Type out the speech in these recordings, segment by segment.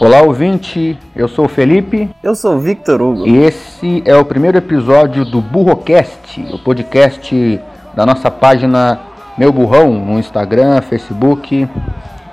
Olá, ouvinte. Eu sou o Felipe. Eu sou o Victor Hugo. E esse é o primeiro episódio do Burrocast, o podcast da nossa página Meu Burrão no Instagram, Facebook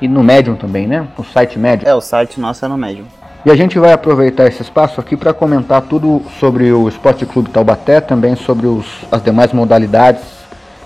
e no Medium também, né? O site Medium. É, o site nosso é no Medium. E a gente vai aproveitar esse espaço aqui para comentar tudo sobre o Esporte Clube Taubaté, também sobre os, as demais modalidades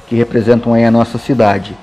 que representam aí a nossa cidade.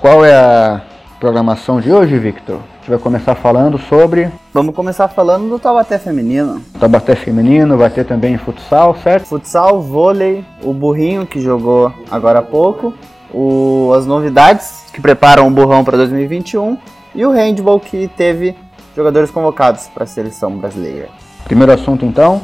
Qual é a programação de hoje, Victor? A gente vai começar falando sobre. Vamos começar falando do Taubaté feminino. Taubaté feminino, vai ter também futsal, certo? Futsal, vôlei, o burrinho que jogou agora há pouco, o, as novidades que preparam o burrão para 2021 e o handball que teve jogadores convocados para a seleção brasileira. Primeiro assunto então,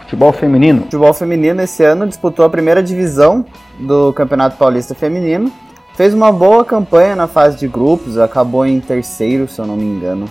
futebol feminino. Futebol feminino esse ano disputou a primeira divisão do Campeonato Paulista Feminino Fez uma boa campanha na fase de grupos, acabou em terceiro, se eu não me engano.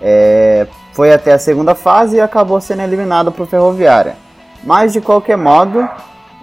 É, foi até a segunda fase e acabou sendo eliminado para o Ferroviária. Mas de qualquer modo,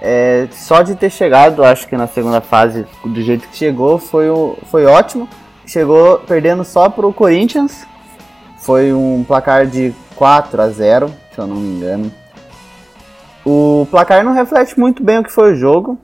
é, só de ter chegado, acho que na segunda fase, do jeito que chegou, foi, o, foi ótimo. Chegou perdendo só para o Corinthians. Foi um placar de 4 a 0, se eu não me engano. O placar não reflete muito bem o que foi o jogo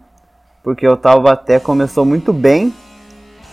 porque o Taubaté começou muito bem,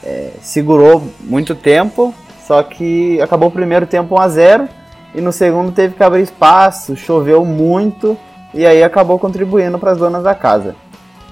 é, segurou muito tempo, só que acabou o primeiro tempo 1 a 0 e no segundo teve que abrir espaço, choveu muito e aí acabou contribuindo para as donas da casa.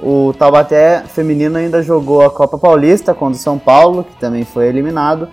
O Taubaté feminino ainda jogou a Copa Paulista contra o São Paulo, que também foi eliminado.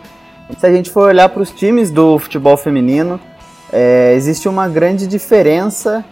Se a gente for olhar para os times do futebol feminino, é, existe uma grande diferença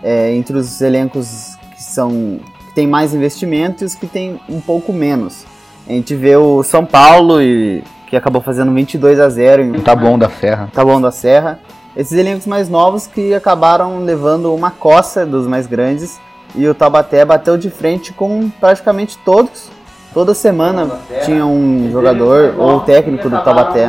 é, entre os elencos que são que tem mais investimento e os que tem um pouco menos. A gente vê o São Paulo, e, que acabou fazendo 22 a 0 em Tá bom da Serra. Tá bom da Serra. Esses elencos mais novos que acabaram levando uma coça dos mais grandes e o Taubaté bateu de frente com praticamente todos. Toda semana tinha um jogador ou técnico do Taubaté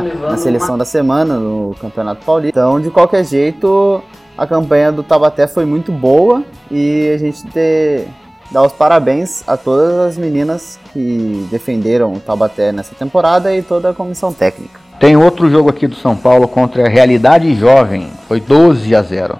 na seleção da semana no Campeonato Paulista. Então, de qualquer jeito, a campanha do Taubaté foi muito boa e a gente ter, dar os parabéns a todas as meninas que defenderam o Taubaté nessa temporada e toda a comissão técnica. Tem outro jogo aqui do São Paulo contra a Realidade Jovem, foi 12 a 0.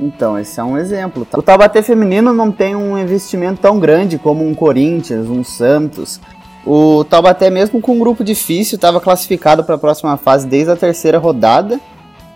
Então, esse é um exemplo. O Taubaté feminino não tem um investimento tão grande como um Corinthians, um Santos. O Taubaté, mesmo com um grupo difícil, estava classificado para a próxima fase desde a terceira rodada.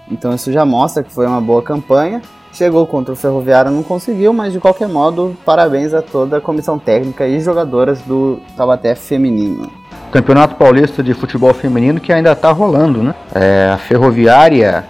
Então, isso já mostra que foi uma boa campanha. Chegou contra o Ferroviário, não conseguiu, mas de qualquer modo, parabéns a toda a comissão técnica e jogadoras do Taubaté feminino. Campeonato Paulista de Futebol Feminino que ainda está rolando, né? É, a Ferroviária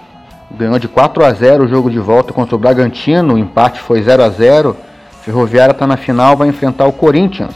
ganhou de 4 a 0 o jogo de volta contra o Bragantino, o empate foi 0 a 0. Ferroviária está na final, vai enfrentar o Corinthians,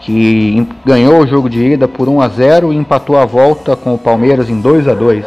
que ganhou o jogo de ida por 1 a 0 e empatou a volta com o Palmeiras em 2 a 2.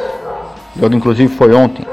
O jogo inclusive foi ontem.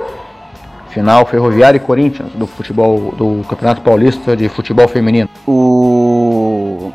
Final Ferroviária e Corinthians do futebol do Campeonato Paulista de Futebol Feminino. O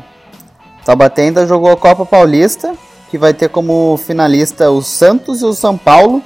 Taubaté ainda jogou a Copa Paulista, que vai ter como finalista o Santos e o São Paulo,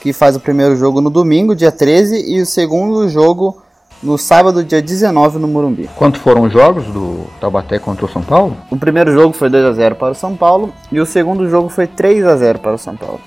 que faz o primeiro jogo no domingo, dia 13, e o segundo jogo no sábado, dia 19, no Morumbi. Quanto foram os jogos do Taubaté contra o São Paulo? O primeiro jogo foi 2 a 0 para o São Paulo e o segundo jogo foi 3 a 0 para o São Paulo.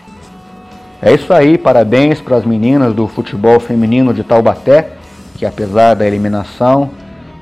É isso aí, parabéns para as meninas do futebol feminino de Taubaté, que apesar da eliminação,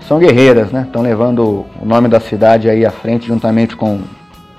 são guerreiras, né? Estão levando o nome da cidade aí à frente juntamente com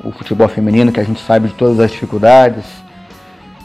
o futebol feminino, que a gente sabe de todas as dificuldades.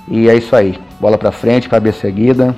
E é isso aí, bola para frente, cabeça seguida,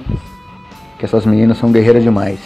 que essas meninas são guerreiras demais.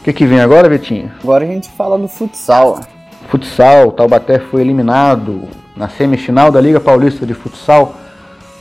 O que, que vem agora, Betinho? Agora a gente fala do futsal. Futsal, Taubaté foi eliminado na semifinal da Liga Paulista de Futsal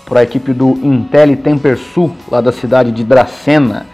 para a equipe do Intel Tempersul, lá da cidade de Dracena.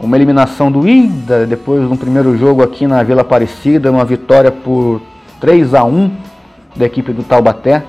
Uma eliminação do Ida depois de um primeiro jogo aqui na Vila Aparecida, uma vitória por 3 a 1 da equipe do Taubaté.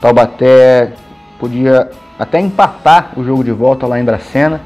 Taubaté podia até empatar o jogo de volta lá em Dracena,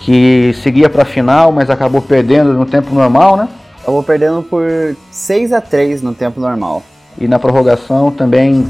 que seguia para a final, mas acabou perdendo no tempo normal, né? Acabou perdendo por 6 a 3 no tempo normal. E na prorrogação também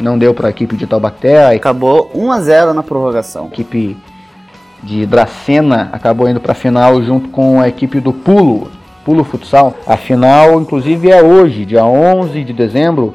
não deu para a equipe de Taubaté. A Acabou 1 a 0 na prorrogação. equipe de Dracena acabou indo para a final junto com a equipe do Pulo, Pulo Futsal. A final, inclusive, é hoje, dia 11 de dezembro,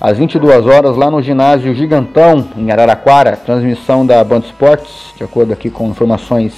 às 22 horas lá no ginásio Gigantão em Araraquara, transmissão da Band Esportes, de acordo aqui com informações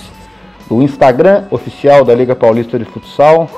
do Instagram oficial da Liga Paulista de Futsal.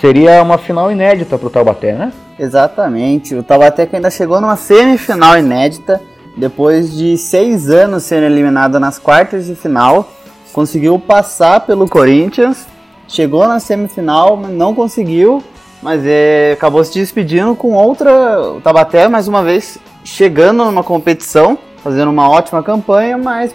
Seria uma final inédita para o Taubaté, né? Exatamente. O Taubaté que ainda chegou numa semifinal inédita, depois de seis anos sendo eliminado nas quartas de final, conseguiu passar pelo Corinthians, chegou na semifinal, não conseguiu, mas é, acabou se despedindo com outra. O Taubaté, mais uma vez, chegando numa competição, fazendo uma ótima campanha, mas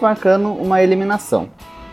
marcando uma eliminação.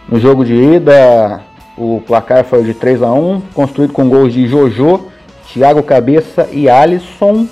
No jogo de ida, o placar foi de 3 a 1 construído com gols de Jojo, Thiago Cabeça e Alisson.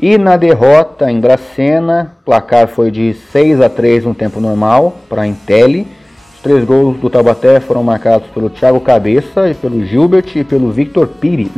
E na derrota em Dracena, o placar foi de 6 a 3 no tempo normal para a Intelli. Os três gols do Tabaté foram marcados pelo Thiago Cabeça, pelo Gilbert e pelo Victor Pires.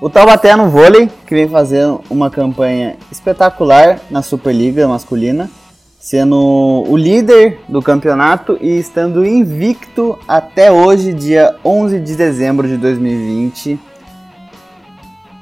O Taubaté no vôlei, que vem fazendo uma campanha espetacular na Superliga masculina, sendo o líder do campeonato e estando invicto até hoje, dia 11 de dezembro de 2020.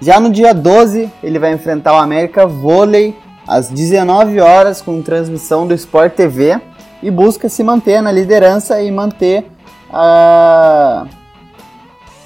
Já no dia 12, ele vai enfrentar o América Vôlei às 19 horas com transmissão do Sport TV e busca se manter na liderança e manter a,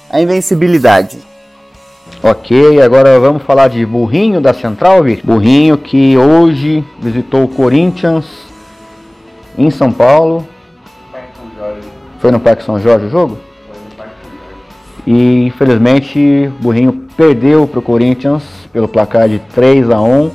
a invencibilidade. Ok, agora vamos falar de Burrinho da Central, Vic. Burrinho que hoje visitou o Corinthians em São Paulo. Foi no Parque São Jorge o jogo? E infelizmente Burrinho perdeu para o Corinthians pelo placar de 3 a 1.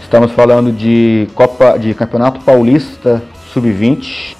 Estamos falando de Copa de Campeonato Paulista Sub-20.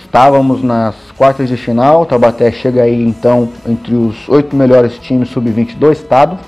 Estávamos nas quartas de final, o Taubaté chega aí então entre os oito melhores times sub-20 do estado,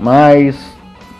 mas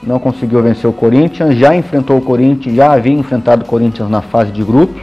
não conseguiu vencer o Corinthians, já enfrentou o Corinthians, já havia enfrentado o Corinthians na fase de grupos,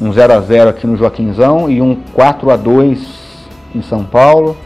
um 0 a 0 aqui no Joaquinzão e um 4 a 2 em São Paulo,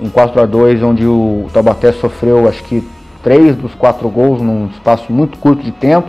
um 4 a 2 onde o Taubaté sofreu acho que três dos quatro gols num espaço muito curto de tempo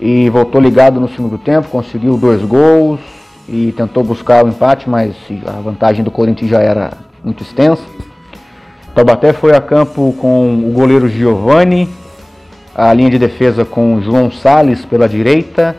e voltou ligado no segundo tempo, conseguiu dois gols, e tentou buscar o empate, mas a vantagem do Corinthians já era muito extensa. Taubaté foi a campo com o goleiro Giovani, a linha de defesa com o João Sales pela direita,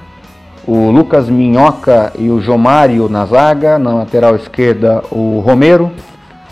o Lucas Minhoca e o Jomário na zaga, na lateral esquerda o Romero.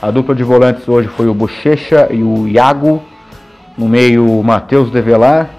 A dupla de volantes hoje foi o Bochecha e o Iago, no meio o Matheus Develar,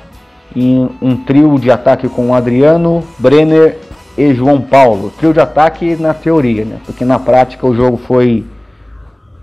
e um trio de ataque com o Adriano, Brenner e João Paulo. Trio de ataque na teoria, né? Porque na prática o jogo foi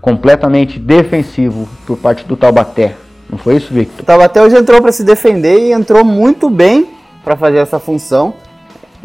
completamente defensivo por parte do Taubaté. Não foi isso, Victor? O Taubaté hoje entrou para se defender e entrou muito bem para fazer essa função.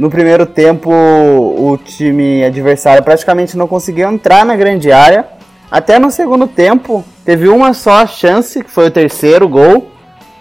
No primeiro tempo, o time adversário praticamente não conseguiu entrar na grande área. Até no segundo tempo, teve uma só chance, que foi o terceiro gol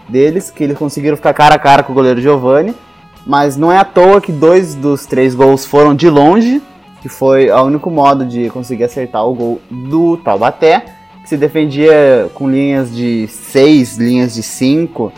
deles, que eles conseguiram ficar cara a cara com o goleiro Giovani. Mas não é à toa que dois dos três gols foram de longe, que foi o único modo de conseguir acertar o gol do Taubaté, que se defendia com linhas de seis, linhas de cinco.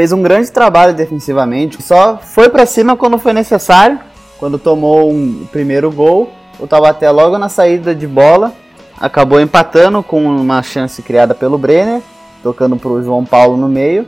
Fez um grande trabalho defensivamente, só foi para cima quando foi necessário, quando tomou um primeiro gol. O Taubaté logo na saída de bola acabou empatando com uma chance criada pelo Brenner, tocando para o João Paulo no meio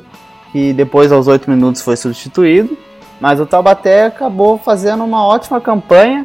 que depois aos 8 minutos foi substituído. Mas o Taubaté acabou fazendo uma ótima campanha,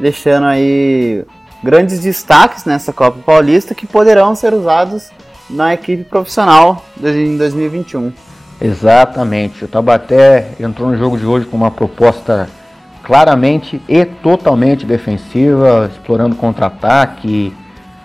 deixando aí grandes destaques nessa Copa Paulista que poderão ser usados na equipe profissional em 2021. Exatamente. O Taubaté entrou no jogo de hoje com uma proposta claramente e totalmente defensiva, explorando contra-ataque,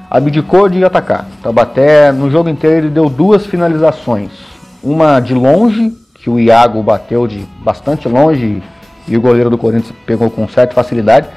abdicou de atacar. O Taubaté no jogo inteiro ele deu duas finalizações uma de longe, que o Iago bateu de bastante longe e o goleiro do Corinthians pegou com certa facilidade.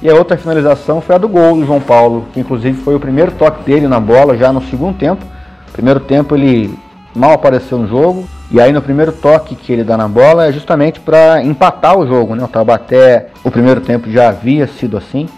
E a outra finalização foi a do gol do João Paulo, que inclusive foi o primeiro toque dele na bola já no segundo tempo. Primeiro tempo ele mal apareceu no jogo, e aí no primeiro toque que ele dá na bola é justamente para empatar o jogo, né? O Taubaté, o primeiro tempo já havia sido assim.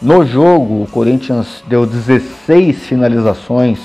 No jogo, o Corinthians deu 16 finalizações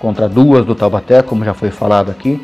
contra duas do Taubaté, como já foi falado aqui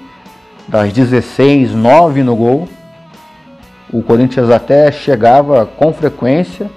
das 16, 9 no gol. O Corinthians até chegava com frequência,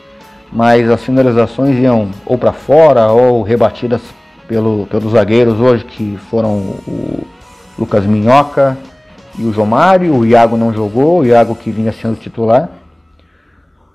mas as finalizações iam ou para fora ou rebatidas pelo, pelos zagueiros hoje, que foram o Lucas Minhoca e o Jomário. O Iago não jogou, o Iago que vinha sendo titular.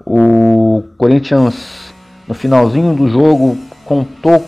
O Corinthians, no finalzinho do jogo, contou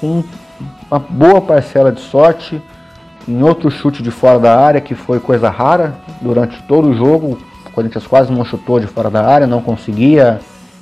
com uma boa parcela de sorte em outro chute de fora da área, que foi coisa rara durante todo o jogo. O Corinthians quase não chutou de fora da área, não conseguia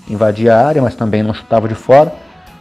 invadir a área, mas também não chutava de fora.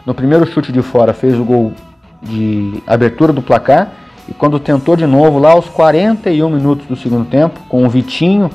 No primeiro chute de fora fez o gol de abertura do placar e quando tentou de novo lá aos 41 minutos do segundo tempo, com o Vitinho,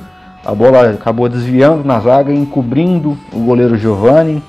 a bola acabou desviando na zaga encobrindo o goleiro Giovani,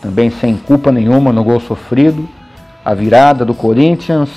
também sem culpa nenhuma no gol sofrido. A virada do Corinthians,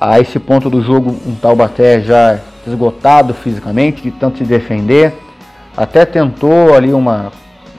a esse ponto do jogo um Taubaté já esgotado fisicamente, de tanto se defender, até tentou ali uma,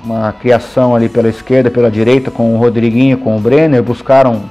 uma criação ali pela esquerda, pela direita com o Rodriguinho, com o Brenner, buscaram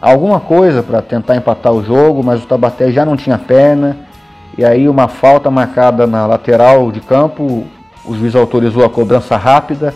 alguma coisa para tentar empatar o jogo, mas o Taubaté já não tinha perna, e aí uma falta marcada na lateral de campo, o juiz autorizou a cobrança rápida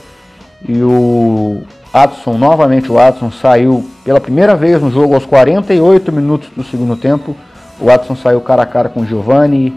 e o Adson, novamente o Adson saiu pela primeira vez no jogo aos 48 minutos do segundo tempo. O Adson saiu cara a cara com o Giovani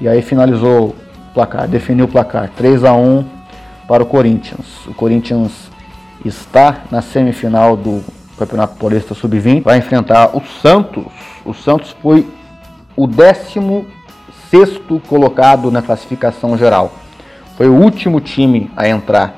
e aí finalizou o placar, definiu o placar 3 a 1 para o Corinthians. O Corinthians está na semifinal do Campeonato Paulista Sub-20, vai enfrentar o Santos. O Santos foi o 16 colocado na classificação geral. Foi o último time a entrar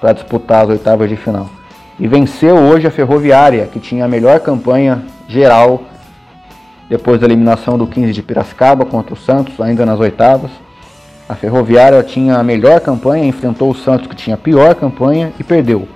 para disputar as oitavas de final. E venceu hoje a Ferroviária, que tinha a melhor campanha geral depois da eliminação do 15 de Piracicaba contra o Santos, ainda nas oitavas. A Ferroviária tinha a melhor campanha, enfrentou o Santos, que tinha a pior campanha, e perdeu.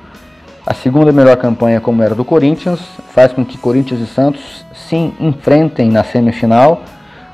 A segunda melhor campanha, como era do Corinthians, faz com que Corinthians e Santos se enfrentem na semifinal.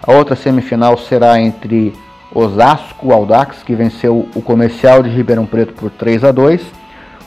A outra semifinal será entre Osasco Aldax, que venceu o Comercial de Ribeirão Preto por 3 a 2,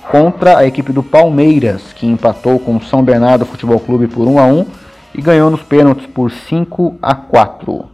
contra a equipe do Palmeiras, que empatou com o São Bernardo Futebol Clube por 1 a 1 e ganhou nos pênaltis por 5 a 4.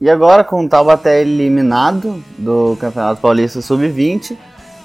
E agora, com o Taubaté eliminado do Campeonato Paulista Sub-20,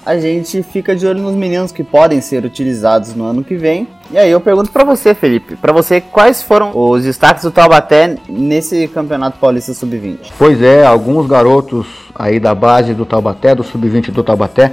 a gente fica de olho nos meninos que podem ser utilizados no ano que vem. E aí eu pergunto para você, Felipe, para você quais foram os destaques do Taubaté nesse Campeonato Paulista Sub-20? Pois é, alguns garotos aí da base do Taubaté, do Sub-20 do Taubaté,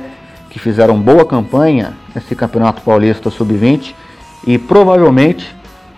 que fizeram boa campanha nesse Campeonato Paulista Sub-20 e provavelmente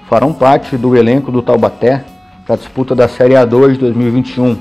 farão parte do elenco do Taubaté para a disputa da Série A2 de 2021.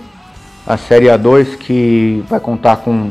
A Série A2 que vai contar com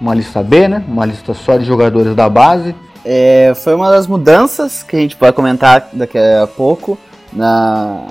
uma lista B, né? Uma lista só de jogadores da base. É, foi uma das mudanças que a gente vai comentar daqui a pouco na,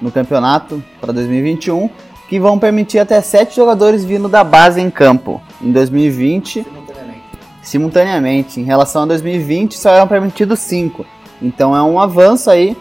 no campeonato para 2021, que vão permitir até sete jogadores vindo da base em campo. Em 2020, simultaneamente. simultaneamente. Em relação a 2020, só eram permitidos cinco. Então é um avanço aí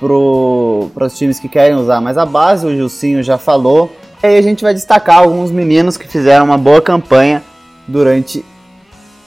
para os times que querem usar mais a base. O Gilcinho já falou. E aí a gente vai destacar alguns meninos que fizeram uma boa campanha durante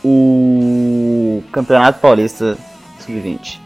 o Campeonato Paulista Sub-20.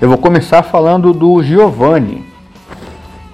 Eu vou começar falando do Giovani,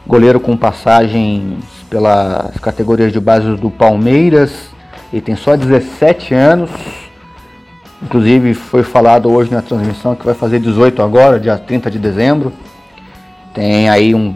goleiro com passagens pelas categorias de base do Palmeiras. Ele tem só 17 anos. Inclusive foi falado hoje na transmissão que vai fazer 18 agora, dia 30 de dezembro. Tem aí um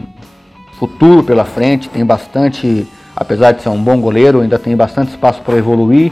futuro pela frente, tem bastante, apesar de ser um bom goleiro, ainda tem bastante espaço para evoluir,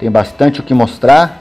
tem bastante o que mostrar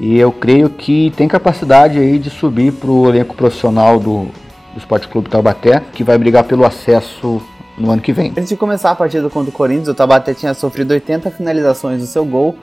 e eu creio que tem capacidade aí de subir para o elenco profissional do, do Esporte Clube Taubaté, que vai brigar pelo acesso no ano que vem. Antes de começar a partida contra o Corinthians, o Taubaté tinha sofrido 80 finalizações do seu gol,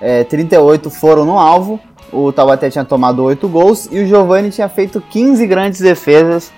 é, 38 foram no alvo, o Taubaté tinha tomado 8 gols e o Giovani tinha feito 15 grandes defesas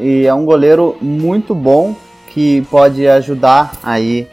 e é um goleiro muito bom que pode ajudar aí,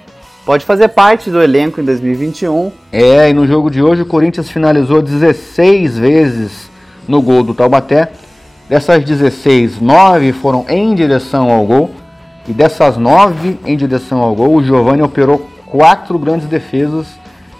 pode fazer parte do elenco em 2021. É, e no jogo de hoje o Corinthians finalizou 16 vezes no gol do Taubaté. Dessas 16, 9 foram em direção ao gol. E dessas 9 em direção ao gol, o Giovani operou quatro grandes defesas,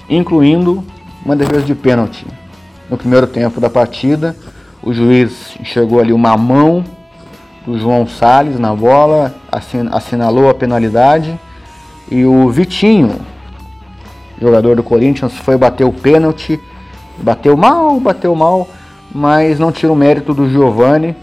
incluindo uma defesa de pênalti. No primeiro tempo da partida, o juiz enxergou ali uma mão do João Salles na bola, assinalou a penalidade. E o Vitinho, jogador do Corinthians, foi bater o pênalti. Bateu mal, bateu mal, mas não tira o mérito do Giovani.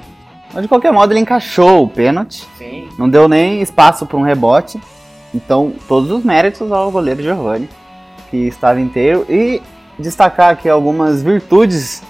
Mas de qualquer modo ele encaixou o pênalti. Sim. Não deu nem espaço para um rebote. Então, todos os méritos ao goleiro Giovanni, que estava inteiro. E destacar aqui algumas virtudes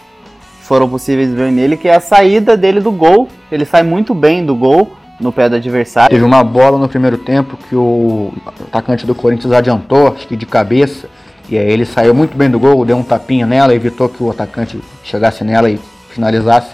foram possíveis ver nele, que é a saída dele do gol. Ele sai muito bem do gol no pé do adversário. Teve uma bola no primeiro tempo que o atacante do Corinthians adiantou, acho que de cabeça. E aí ele saiu muito bem do gol, deu um tapinha nela, evitou que o atacante chegasse nela e finalizasse.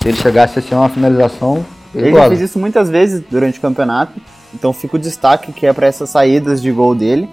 Se ele chegasse a ser uma finalização Ele já fez isso muitas vezes durante o campeonato. Então fica o destaque que é para essas saídas de gol dele.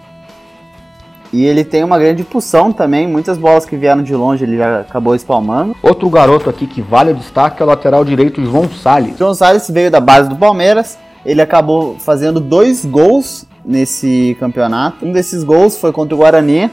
E ele tem uma grande impulsão também, muitas bolas que vieram de longe ele já acabou espalmando. Outro garoto aqui que vale o destaque é o lateral direito João Salles. João Salles veio da base do Palmeiras, ele acabou fazendo dois gols nesse campeonato. Um desses gols foi contra o Guarani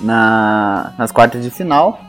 na, nas quartas de final.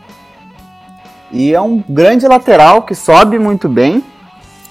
E é um grande lateral que sobe muito bem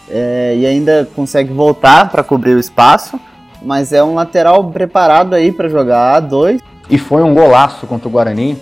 é, e ainda consegue voltar para cobrir o espaço. Mas é um lateral preparado aí para jogar A2 e foi um golaço contra o Guarani.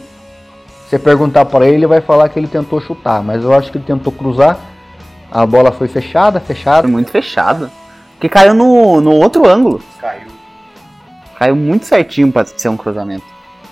Você perguntar para ele, ele vai falar que ele tentou chutar, mas eu acho que ele tentou cruzar. A bola foi fechada, fechada. Muito fechada. Que caiu no, no outro ângulo. Caiu. Caiu muito certinho para ser um cruzamento.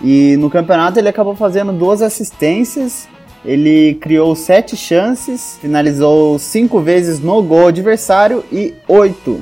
E no campeonato ele acabou fazendo duas assistências. Ele criou sete chances, finalizou cinco vezes no gol adversário e oito,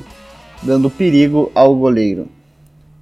dando perigo ao goleiro.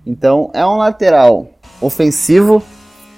Então é um lateral ofensivo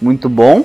muito bom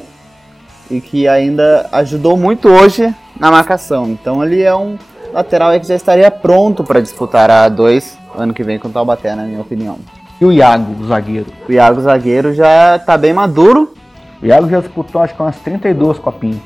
e que ainda ajudou muito hoje na marcação. Então ele é um lateral que já estaria pronto para disputar a A2 ano que vem com o Taubaté, na minha opinião. E o Iago, o zagueiro? O Iago, zagueiro, já está bem maduro. O Iago já disputou acho que umas 32 copinhas.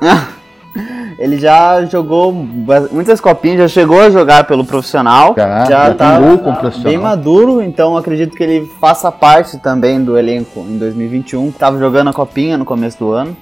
Ele já jogou muitas copinhas, já chegou a jogar pelo profissional. Já, já, já tá bem maduro, então acredito que ele faça parte também do elenco em 2021. Estava jogando a copinha no começo do ano.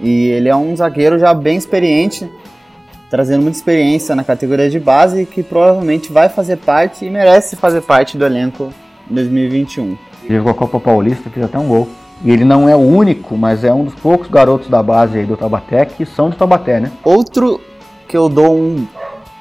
E ele é um zagueiro já bem experiente, trazendo muita experiência na categoria de base, que provavelmente vai fazer parte e merece fazer parte do elenco em 2021. Ele jogou a Copa Paulista, fez até um gol. E ele não é o único, mas é um dos poucos garotos da base do Taubaté que são do Taubaté, né? Outro que eu dou um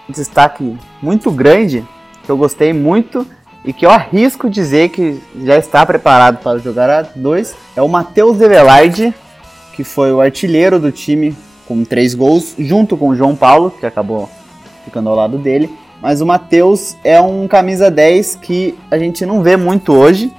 destaque muito grande, que eu gostei muito e que eu arrisco dizer que já está preparado para jogar a 2, é o Matheus Develarde, que foi o artilheiro do time com três gols, junto com o João Paulo, que acabou ficando ao lado dele. Mas o Matheus é um camisa 10 que a gente não vê muito hoje,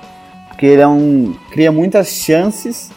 porque ele é um, cria muitas chances.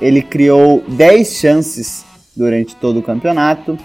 Ele criou 10 chances durante todo o campeonato.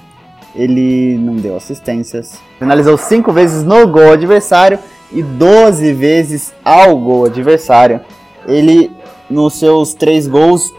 Ele não deu assistências. Finalizou 5 vezes no gol adversário e 12 vezes ao gol adversário. Ele, nos seus 3 gols,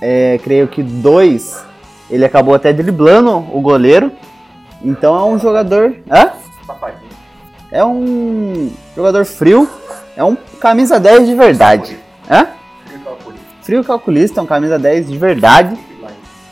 é, creio que dois, ele acabou até driblando o goleiro. Então é um jogador. Hã? É um jogador frio, é um camisa 10 de verdade. Hã? Frio calculista, é um camisa 10 de verdade.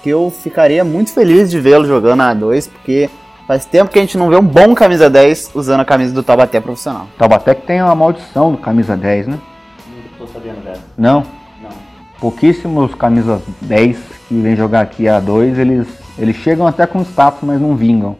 Que eu ficaria muito feliz de vê-lo jogando a 2, porque faz tempo que a gente não vê um bom camisa 10 usando a camisa do Taubaté profissional. Taubaté que tem uma maldição do camisa 10, né? Não tô sabendo dessa. Não? Não. Pouquíssimos camisas 10 que vêm jogar aqui a 2, eles, eles chegam até com status, mas não vingam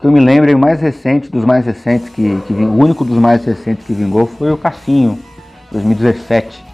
que eu me lembro, o mais recente dos mais recentes que, que o único dos mais recentes que vingou foi o Cassinho, 2017.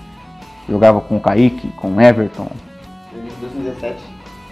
Jogava com o Kaique, com o Everton. 2017,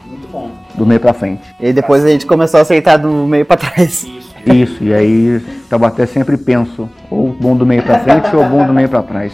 muito bom. Do meio pra frente. E depois a gente começou a aceitar do meio pra trás. Isso. Isso, e aí Tabaté sempre penso, ou bom do meio pra frente ou bom do meio pra trás.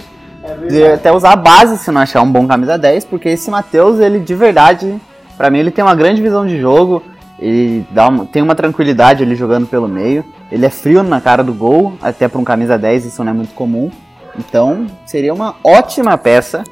É até usar a base se não achar um bom camisa 10, porque esse Matheus, ele de verdade, para mim ele tem uma grande visão de jogo, ele dá uma, tem uma tranquilidade ali jogando pelo meio. Ele é frio na cara do gol, até para um camisa 10 isso não é muito comum. Então seria uma ótima peça.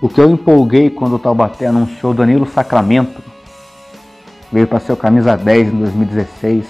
O que eu empolguei quando o Taubaté anunciou Danilo Sacramento, veio para ser o camisa 10 em 2016.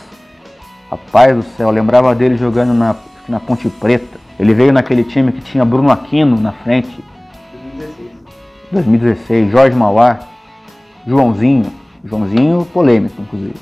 Rapaz do céu, eu lembrava dele jogando na, na Ponte Preta. Ele veio naquele time que tinha Bruno Aquino na frente. 2016. 2016, Jorge Mauá, Joãozinho. Joãozinho polêmico, inclusive.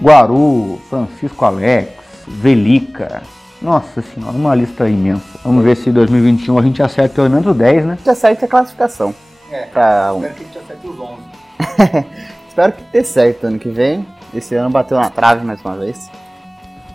Guaru, Francisco Alex, Velica. Nossa senhora, uma lista imensa. Vamos ver se em 2021 a gente acerta pelo menos 10, né? A gente acerta a classificação. É, pra um. espero que a gente acerte os 11. espero que dê certo ano que vem. Esse ano bateu na trave mais uma vez.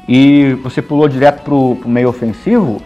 E você pulou direto pro, pro meio ofensivo,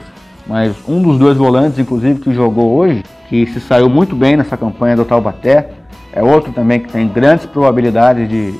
mas um dos dois volantes, inclusive, que jogou hoje, que se saiu muito bem nessa campanha do Taubaté, é outro também que tem grandes probabilidades de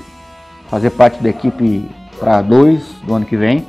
fazer parte da equipe para dois do ano que vem.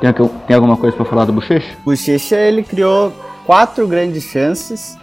Tem, tem alguma coisa para falar do Bochecha? Bochecha ele criou quatro grandes chances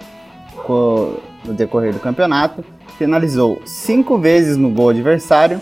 no decorrer do campeonato, finalizou cinco vezes no gol adversário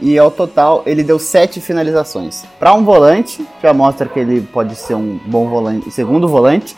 e ao total ele deu sete finalizações. Para um volante, já mostra que ele pode ser um bom volante, segundo volante,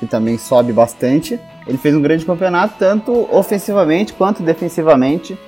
que também sobe bastante. Ele fez um grande campeonato, tanto ofensivamente quanto defensivamente.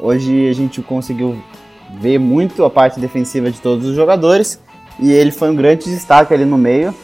Hoje a gente conseguiu ver muito a parte defensiva de todos os jogadores e ele foi um grande destaque ali no meio.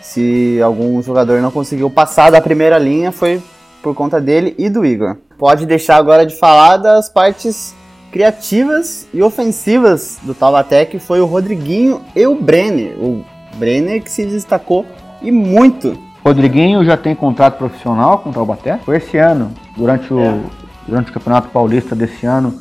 Se algum jogador não conseguiu passar da primeira linha, foi por conta dele e do Igor. Pode deixar agora de falar das partes criativas e ofensivas do Taubaté, que foi o Rodriguinho e o Brenner. O Brenner que se destacou e muito. Rodriguinho já tem contrato profissional com o Taubaté. Foi esse ano, durante o, é. durante o Campeonato Paulista desse ano,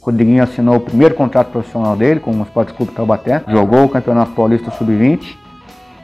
Rodriguinho assinou o primeiro contrato profissional dele com o Esporte Clube Taubaté. Jogou o Campeonato Paulista Sub-20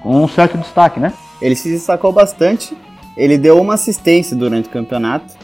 com um certo destaque, né? Ele se destacou bastante. Ele deu uma assistência durante o campeonato.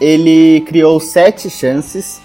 Ele criou sete chances,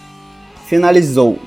finalizou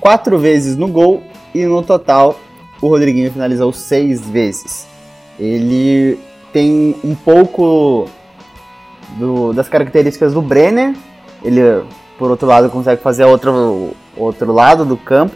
quatro vezes no gol e no total o Rodriguinho finalizou seis vezes. Ele tem um pouco do, das características do Brenner. Ele por outro lado consegue fazer outro, outro lado do campo.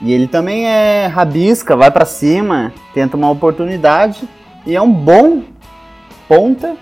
E ele também é rabisca, vai para cima, tenta uma oportunidade e é um bom ponta,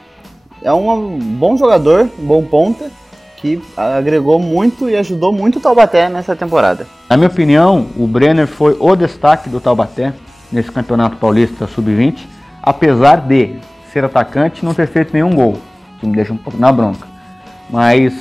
é um bom jogador, um bom ponta que agregou muito e ajudou muito o Taubaté nessa temporada. Na minha opinião, o Brenner foi o destaque do Taubaté nesse Campeonato Paulista Sub-20, apesar de ser atacante e não ter feito nenhum gol, que me deixa um pouco na bronca. Mas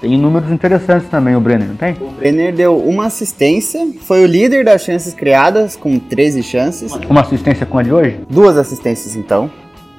tem números interessantes também o Brenner, não tem? O Brenner deu uma assistência, foi o líder das chances criadas, com 13 chances. Uma assistência com a de hoje? Duas assistências então,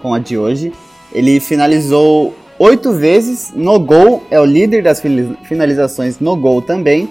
com a de hoje. Ele finalizou oito vezes no gol, é o líder das finalizações no gol também.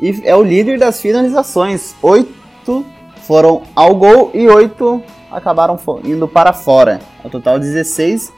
E é o líder das finalizações. Oito foram ao gol e oito acabaram indo para fora. Ao total 16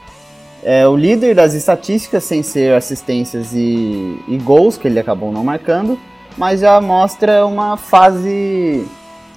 é o líder das estatísticas sem ser assistências e, e gols, que ele acabou não marcando, mas já mostra uma fase,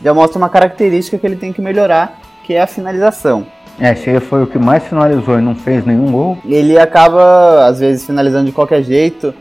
já mostra uma característica que ele tem que melhorar, que é a finalização. É, se ele foi o que mais finalizou e não fez nenhum gol. Ele acaba, às vezes, finalizando de qualquer jeito.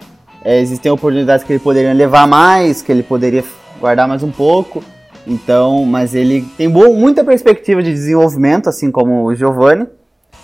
É, existem oportunidades que ele poderia levar mais, que ele poderia guardar mais um pouco. Então, mas ele tem boa, muita perspectiva de desenvolvimento, assim como o Giovanni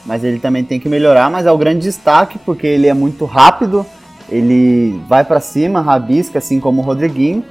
mas ele também tem que melhorar, mas é o grande destaque porque ele é muito rápido, ele vai para cima, rabisca, assim como o Rodriguinho,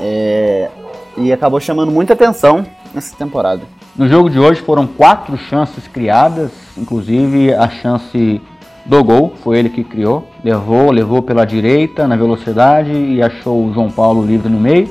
é, e acabou chamando muita atenção nessa temporada. No jogo de hoje foram quatro chances criadas, inclusive a chance do gol, foi ele que criou, levou, levou pela direita na velocidade e achou o João Paulo livre no meio.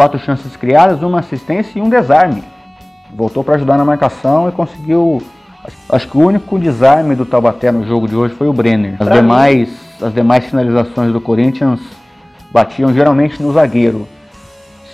Quatro chances criadas, uma assistência e um desarme. Voltou para ajudar na marcação e conseguiu Acho que o único desarme do Taubaté no jogo de hoje foi o Brenner. As demais, as demais finalizações do Corinthians batiam geralmente no zagueiro.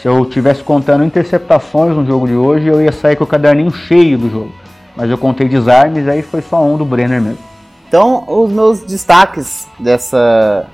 Se eu tivesse contando interceptações no jogo de hoje, eu ia sair com o caderninho cheio do jogo. Mas eu contei desarmes, aí foi só um do Brenner mesmo. Então, os meus destaques dessa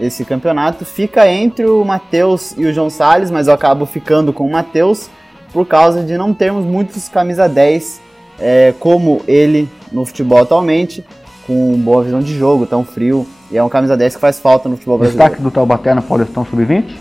esse campeonato fica entre o Matheus e o João Salles, mas eu acabo ficando com o Matheus por causa de não termos muitos camisa 10 é, como ele no futebol atualmente, com boa visão de jogo, tão frio, e é um camisa 10 que faz falta no futebol brasileiro. Destaque do Taubaté na Paulistão Sub-20?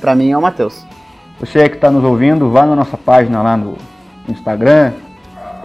Para mim é o Matheus. Você que está nos ouvindo, vá na nossa página lá no Instagram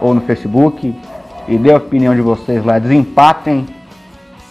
ou no Facebook e dê a opinião de vocês lá, desempatem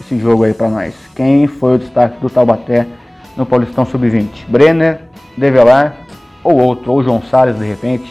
esse jogo aí para nós. Quem foi o destaque do Taubaté no Paulistão Sub-20? Brenner, Develar ou outro, ou João Salles de repente?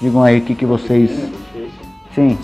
Digam aí o que, que vocês Sim,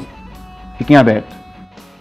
fiquem abertos.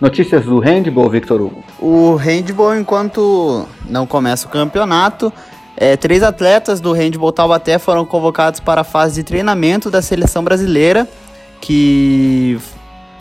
Notícias do handball, Victor Hugo. O handball, enquanto não começa o campeonato, é, três atletas do handball Taubaté foram convocados para a fase de treinamento da seleção brasileira, que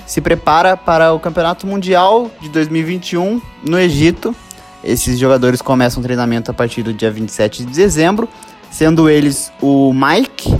se prepara para o Campeonato Mundial de 2021 no Egito. Esses jogadores começam o treinamento a partir do dia 27 de dezembro. sendo eles o Mike,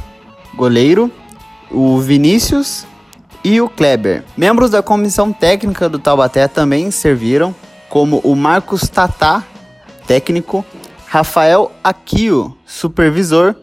goleiro, o Vinícius e o Kleber. Membros da comissão técnica do Taubaté também serviram, como o Marcos Tatá, técnico, Rafael Aquio, supervisor,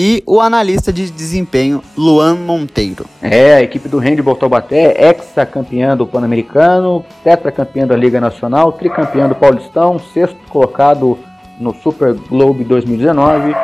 e o analista de desempenho Luan Monteiro. É, a equipe do Handball Taubaté, ex-campeã do Pan-Americano, tetracampeã da Liga Nacional, tricampeã do Paulistão, sexto colocado no Super Globe 2019.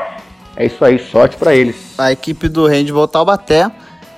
É isso aí, sorte para eles. A equipe do Handball Taubaté,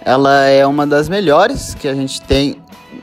ela é uma das melhores que a gente tem,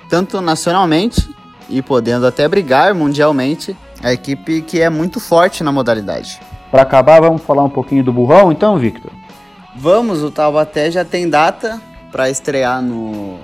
tanto nacionalmente e podendo até brigar mundialmente. A equipe que é muito forte na modalidade. Para acabar, vamos falar um pouquinho do burrão, então, Victor? Vamos, o Taubaté já tem data para estrear no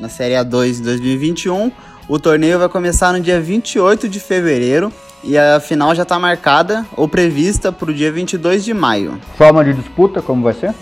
na Série A2 de 2021. O torneio vai começar no dia 28 de fevereiro e a final já está marcada ou prevista para o dia 22 de maio. Forma de disputa, como vai ser?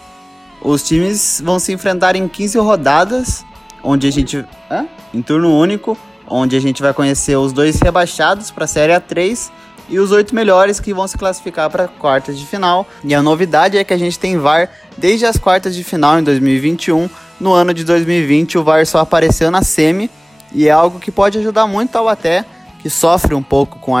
Os times vão se enfrentar em 15 rodadas, onde a gente. Hã? Em turno único, onde a gente vai conhecer os dois rebaixados para a Série A3 e os oito melhores que vão se classificar para quartas de final. E a novidade é que a gente tem VAR desde as quartas de final em 2021. No ano de 2020, o VAR só apareceu na semi e é algo que pode ajudar muito ao até que sofre um pouco com a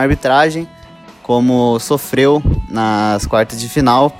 arbitragem, como sofreu nas quartas de final.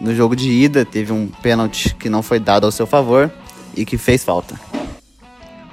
No jogo de ida, teve um pênalti que não foi dado ao seu favor e que fez falta.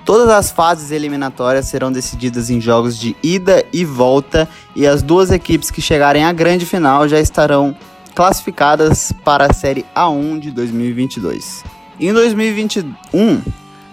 Todas as fases eliminatórias serão decididas em jogos de ida e volta, e as duas equipes que chegarem à grande final já estarão classificadas para a Série A1 de 2022. Em 2021,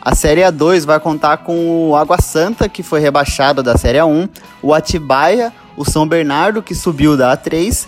a Série A2 vai contar com o Água Santa, que foi rebaixado da Série A1, o Atibaia, o São Bernardo, que subiu da A3,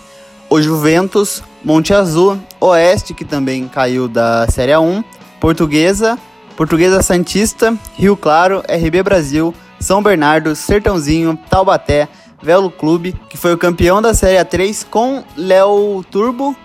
o Juventus, Monte Azul, Oeste, que também caiu da Série A1, Portuguesa, Portuguesa Santista, Rio Claro, RB Brasil, São Bernardo, Sertãozinho, Taubaté, Velo Clube, que foi o campeão da Série A3 com Léo Turbo,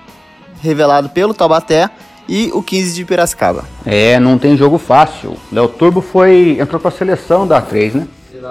revelado pelo Taubaté, e o 15 de Piracicaba. É, não tem jogo fácil. Léo Turbo foi entrou para a seleção da A3, né?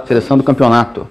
Seleção do campeonato.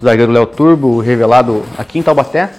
O zagueiro Léo Turbo, revelado aqui em Taubaté,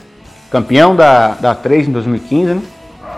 campeão da, da A3 em 2015, né?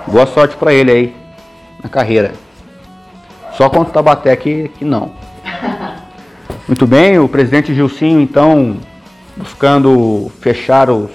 Boa sorte para ele aí na carreira. Só contra o Tabaté que, que não. Muito bem, o presidente Gilcinho, então, buscando fechar os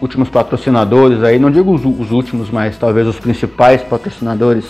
últimos patrocinadores aí, não digo os, os últimos, mas talvez os principais patrocinadores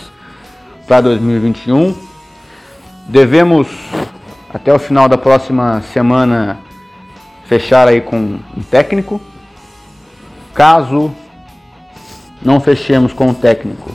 para 2021. Devemos, até o final da próxima semana, fechar aí com um técnico. Caso não fechemos com o técnico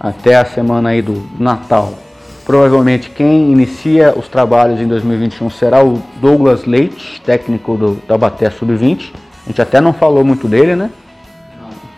até a semana aí do Natal Provavelmente quem inicia os trabalhos em 2021 será o Douglas Leite, técnico do Taubaté Sub-20. A gente até não falou muito dele, né?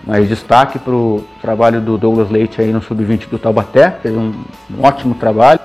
Mas destaque para o trabalho do Douglas Leite aí no Sub-20 do Taubaté, fez um, um, ótimo trabalho.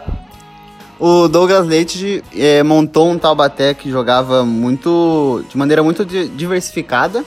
O Douglas Leite é, montou um Taubaté que jogava muito, de maneira muito diversificada.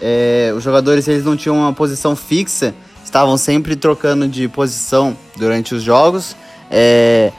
É, os jogadores eles não tinham uma posição fixa, estavam sempre trocando de posição durante os jogos é,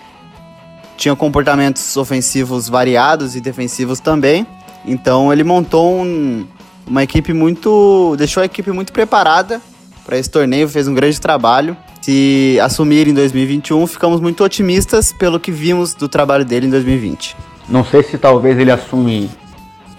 tinha comportamentos ofensivos variados e defensivos também. Então ele montou um, uma equipe muito. deixou a equipe muito preparada para esse torneio, fez um grande trabalho. Se assumir em 2021, ficamos muito otimistas pelo que vimos do trabalho dele em 2020. Não sei se talvez ele assume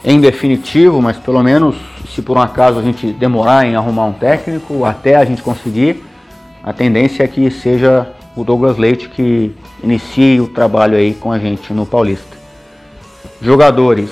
em definitivo, mas pelo menos se por um acaso a gente demorar em arrumar um técnico, até a gente conseguir, a tendência é que seja o Douglas Leite que inicie o trabalho aí com a gente no Paulista. Jogadores,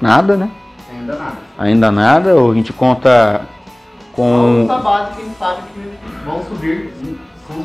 nada, né? Ainda nada. Ainda nada, a gente conta com. base que a gente sabe que vão subir.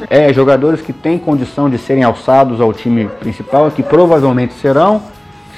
É, jogadores que têm condição de serem alçados ao time principal, que provavelmente serão,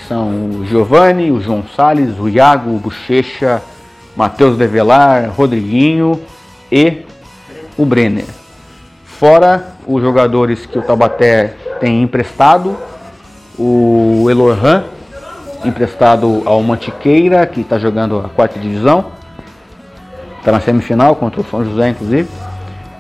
são o Giovanni, o João Salles, o Iago, o Bochecha, Matheus Develar, Rodriguinho e o Brenner. Fora os jogadores que o Taubaté tem emprestado, o Elorhan, emprestado ao Mantiqueira, que está jogando a quarta divisão, está na semifinal contra o São José, inclusive,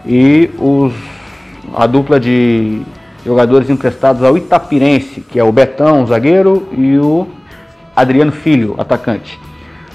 e os, a dupla de jogadores emprestados ao Itapirense, que é o Betão, zagueiro, e o Adriano Filho, atacante.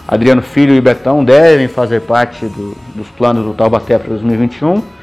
Adriano Filho e Betão devem fazer parte do, dos planos do Taubaté para 2021.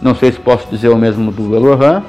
Não sei se posso dizer o mesmo do Elorran,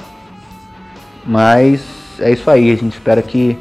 mas é isso aí. A gente espera que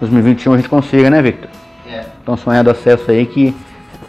2021 a gente consiga, né, Victor? É. Então sonhando acesso aí que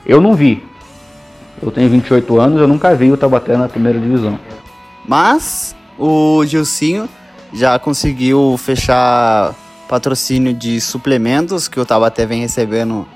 eu não vi. Eu tenho 28 anos, eu nunca vi o Taubaté na primeira divisão. Mas o Gilcinho já conseguiu fechar patrocínio de suplementos que o Taubaté vem recebendo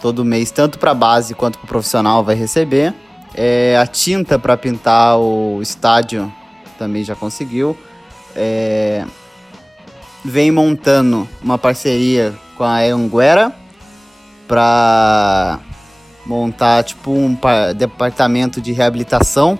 todo mês, tanto para base quanto para profissional vai receber. É, a tinta para pintar o estádio também já conseguiu. É, vem montando uma parceria com a Anguera para montar tipo um departamento de reabilitação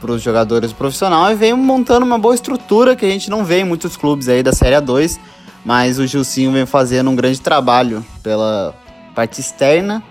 para os jogadores profissionais e vem montando uma boa estrutura que a gente não vê em muitos clubes aí da Série A2, mas o Gilcinho vem fazendo um grande trabalho pela parte externa.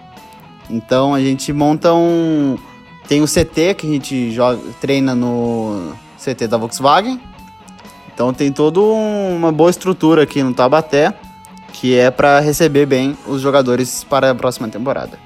Então a gente monta um tem o CT que a gente joga, treina no CT da Volkswagen. Então tem toda uma boa estrutura aqui no Tabaté que é para receber bem os jogadores para a próxima temporada.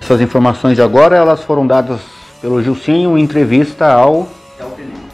Essas informações de agora elas foram dadas pelo Gilcinho em entrevista ao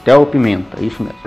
Theo Pimenta. Pimenta, isso mesmo.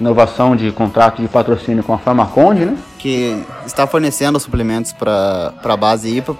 Inovação de contrato de patrocínio com a Farmaconde, né? Que está fornecendo suplementos para a base e para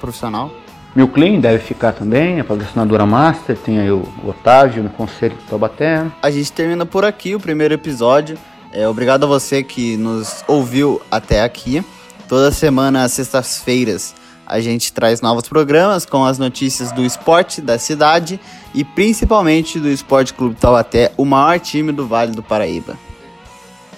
profissional. Milclean deve ficar também, a patrocinadora master, tem aí o Otávio no Conselho do Taubaté. A gente termina por aqui o primeiro episódio. É, obrigado a você que nos ouviu até aqui. Toda semana, às sextas-feiras, a gente traz novos programas com as notícias do esporte da cidade e principalmente do Esporte Clube Taubaté, o maior time do Vale do Paraíba.